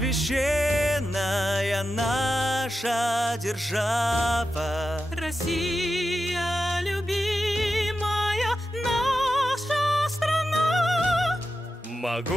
священная наша держава. Россия любимая наша страна. Могучая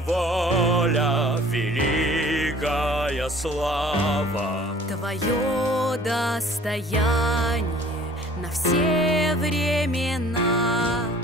воля, великая слава. Твое достояние на все времена.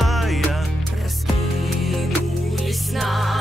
Края Раскинулись наши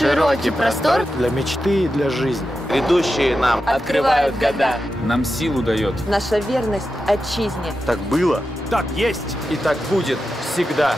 Широкий простор Для мечты и для жизни. Ведущие нам открывают года. Нам силу дает. Наша верность отчизне. Так было, Так есть. и так будет всегда.